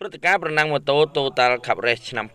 ព្រឹត្តិការណ៍ប្រណាំងម៉ូតូ Total Cup Race ឆ្នាំ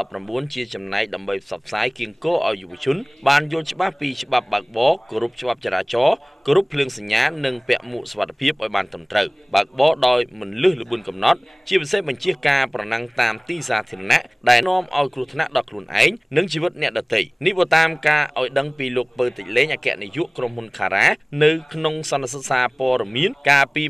2019ជាចំណែកដើម្បីផ្សព្វផ្សាយគៀងគរឲ្យយុវជន បានយល់ច្បាស់ពីច្បាប់បើកបរគោរពច្បាប់ចរាចរណ៍គោរពភ្លើងសញ្ញានិងពាក់មួកសុវត្ថិភាពឲ្យបានត្រឹមត្រូវបើកបរដោយមិនលឺល្បឿនកំណត់ជាពិសេសបញ្ជាការប្រណាំងតាមទីសាធារណៈដែលនាំឲ្យគ្រោះថ្នាក់ដល់ខ្លួនឯងនិងជីវិតអ្នកដទៃនេះបើតាមការឲ្យដឹងពីលោកពើតិចលេងអគ្គនាយកក្រុមហ៊ុនខារ៉ានៅក្នុងសន្និសីទសារព័ត៌មានកាលពី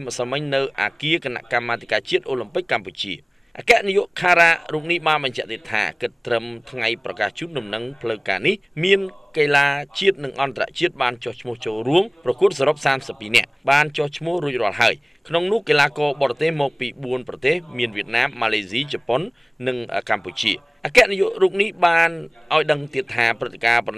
ម្សិលមិញនៅអាគារគណៈកម្មាធិការជាតិអូឡ িম্প ិកកម្ពុជា អគ្គនាយកខារ៉ារូបនេះបានបញ្ជាក់ទៀតថាគិតត្រឹមថ្ងៃប្រកាសជូនដំណឹងផ្លូវការនេះមានកីឡាជាតិនិងអន្តរជាតិបានចុះឈ្មោះចូលរួមប្រកួតសរុប32នាក់បានចុះឈ្មោះរួចរាល់ហើយក្នុងនោះកីឡាករបរទេសមកពី4ប្រទេសមានវៀតណាមម៉ាឡេស៊ីជប៉ុននិងកម្ពុជាអគ្គនាយករូបនេះបានឲ្យដឹងទៀតថាព្រឹត្តិការណ៍ប្រ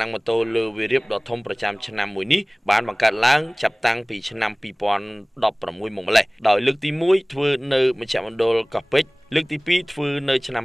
ណាំងម៉ូតូលើវារៀបដ៏ធំប្រចាំឆ្នាំមួយនេះបានបង្កើតឡើងចាប់តាំងពីឆ្នាំ2016មកម្លេះដោយលើកទី1ធ្វើនៅមជ្ឈមណ្ឌលកោះពេជ្រ លើកទី2ធ្វើនៅឆ្នាំ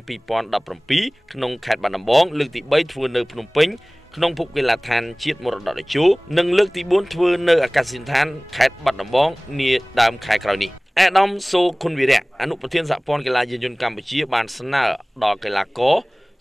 2017ក្នុងខេត្តបាត់ដំបងលើកទី3ធ្វើនៅភ្នំពេញក្នុងភពកីឡាដ្ឋានជាតិមរតកតេជោនិងលើកទី4ធ្វើនៅអាកាសយានដ្ឋានខេត្តបាត់ដំបងនាដើមខែក្រោយនេះអាដាមសូខុនវីរៈអនុប្រធានសហព័ន្ធកីឡាយានយន្តកម្ពុជាបានស្នើដល់កីឡាករ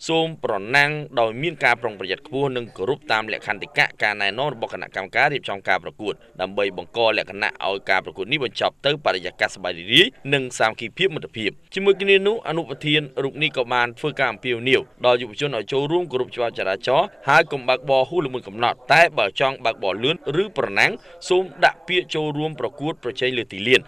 សូមប្រណាំងដោយមានការប្រុងប្រយ័ត្នខ្ពស់និងគោរពតាមលក្ខន្តិកៈការណែនាំរបស់គណៈកម្មការរៀបចំការប្រកួតដើម្បីបង្កលក្ខណៈឲ្យការប្រកួតនេះបញ្ចប់ទៅបរិយាកាសសប្បាយរីករាយនិងសាមគ្គីភាពមិត្តភាពជាមួយគ្នានោះអនុប្រធានរូបនេះក៏បានធ្វើការអំពាវនាវដល់យុវជនឲ្យចូលរួមគោរពច្បាប់ចរាចរណ៍ហើយកុំបើកបរហួសល្បឿនកំណត់តែបើចង់បើកបរលឿនឬប្រណាំងសូមដាក់ពាក្យចូលរួមប្រកួតប្រជែងលើទីលាន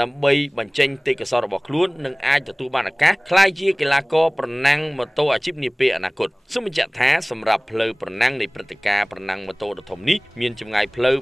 ដើម្បីបញ្ចេញទេពកោសល្យរបស់ខ្លួននិងអាចទទួលបានឱកាសក្លាយជាកីឡាករប្រណាំងម៉ូតូអាជីពនាពេលអនាគតសូមបញ្ជាក់ថាសម្រាប់ផ្លូវប្រណាំងនៃព្រឹត្តិការណ៍ប្រណាំងម៉ូតូដ៏ធំនេះមានចម្ងាយផ្លូវ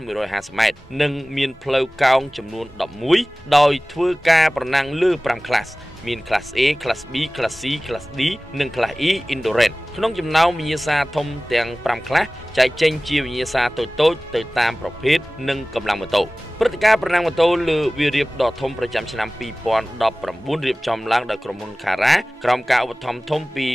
1150ម៉ែត្រនិងមានផ្លូវកោងចំនួន11ដោយធ្វើការប្រណាំងលើ5 class មាន Class A Class B Class C Class D និង Class E Endurance ក្នុងចំណោមវិញ្ញាសាធំទាំង5 Class ចែកចេញជាវិញ្ញាសាតូចៗទៅតាមប្រភេទនិងកម្លាំងម៉ូតូព្រឹត្តិការណ៍ប្រណាំងម៉ូតូលើវារៀបដ៏ធំប្រចាំឆ្នាំ2019រៀបចំឡើងដោយក្រុមហ៊ុន Kara ក្រោមការឧបត្ថម្ភធំពី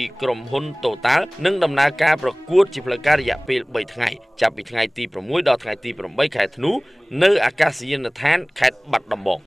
ក្រុមហ៊ុន Total និងដំណើរការប្រកួតជាផ្លូវការរយៈពេល3ថ្ងៃចាប់ពីថ្ងៃទី6ដល់ថ្ងៃទី8ខែធ្នូនៅអាកាសយានដ្ឋានខេត្តបាត់ដំបង